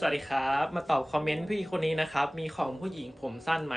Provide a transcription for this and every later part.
สวัสดีครับ มาตอบคอมเมนต์พี่คนนี้นะครับ มีของผู้หญิงผมสั้นไหม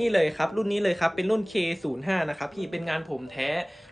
นี่เลยครับ รุ่นนี้เลยครับ เป็นรุ่น K05 นะครับ พี่เป็นงานผมแท้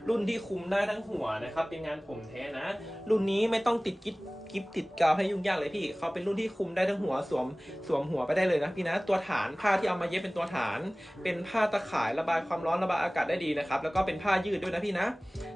รุ่นที่คุมได้ทั้งหัวนะครับ เป็นงานผมแท้นะ รุ่นนี้ไม่ต้องติดกิ๊ด กิ๊บติดกาวให้ยุ่งยากเลยพี่เขาเป็นรุ่นที่คุมได้ทั้งหัวสวมสวมหัวไปได้เลยนะพี่นะ ตัวฐานผ้าที่เอามาเย็บเป็นตัวฐาน เป็นผ้าตะข่ายระบายความร้อนระบายอากาศได้ดีนะครับ แล้วก็เป็นผ้ายืดด้วยนะพี่นะ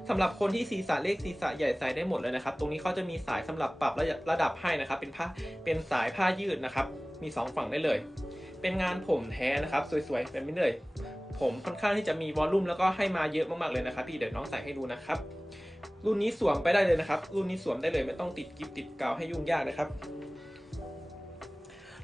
สำหรับคนที่ศีรษะเล็กศีรษะใหญ่ใส่ได้หมดเลยนะครับ ตรงนี้เขาจะมีสายสำหรับปรับระดับระดับให้นะครับ เป็นผ้าเป็นสายผ้ายืดนะครับ มีสองฝั่งได้เลย เป็นงานผมแท้นะครับ สวยๆแบบนี้เลย ผมค่อนข้างที่จะมีวอลลุ่มแล้วก็ให้มาเยอะมากๆเลยนะครับ พี่เดี๋ยวน้องใส่ให้ดูนะครับ รุ่นนี้สวมไปได้เลยนะครับ รุ่นนี้สวมได้เลยไม่ต้องติดกิฟติดกาวให้ยุ่งยากนะครับ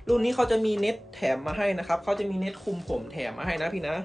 รุ่นนี้เขาจะมีเน็ตแถมมาให้นะครับเขาจะมีเน็ตคุมผมแถมมาให้นะพี่นะ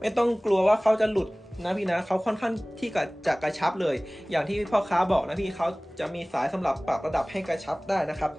ไม่ต้องกลัวว่าเขาจะหลุดนะพี่นะเขาค่อนข้างที่จะกระชับเลย อย่างที่พ่อค้าบอกนะพี่เขาจะมีสายสำหรับปรับระดับให้กระชับได้นะครับ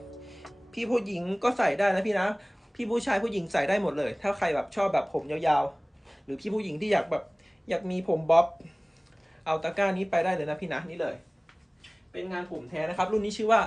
พี่ผู้หญิงก็ใส่ได้นะพี่นะ พี่ผู้ชายผู้หญิงใส่ได้หมดเลย ถ้าใครแบบชอบแบบผมยาวๆ หรือพี่ผู้หญิงที่อยากแบบอยากมีผมบ๊อบ เอาตะกร้านี้ไปได้เลยนะพี่นะนี่เลย เป็นงานผมแท้นะครับ รุ่นนี้ชื่อว่า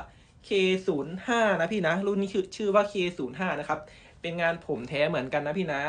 K05 นะพี่นะ รุ่นนี้ชื่อชื่อว่า K05 นะครับ เป็นงานผมแท้เหมือนกันนะพี่นะ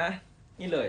นี่เลย